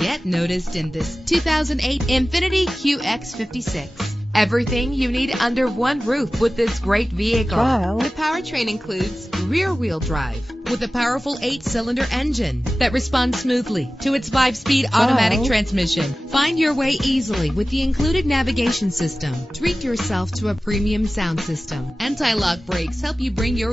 get noticed in this 2008 Infiniti QX56. Everything you need under one roof with this great vehicle. Trial. The powertrain includes rear wheel drive with a powerful eight cylinder engine that responds smoothly to its five speed automatic transmission. Find your way easily with the included navigation system. Treat yourself to a premium sound system. Anti lock brakes help you bring your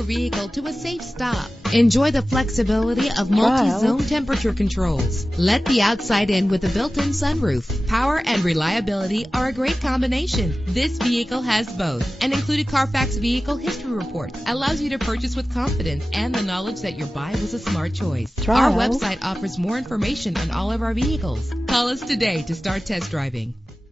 vehicle to a safe stop. Enjoy the flexibility of multi zone temperature controls. Let the outside in with a built in sunroof. Power and reliability are a great combination. This vehicle has both. An included Carfax vehicle history report allows you to purchase with confidence and the knowledge that your buy was a smart choice. Trial. Our website offers more information on all of our vehicles. Call us today to start test driving.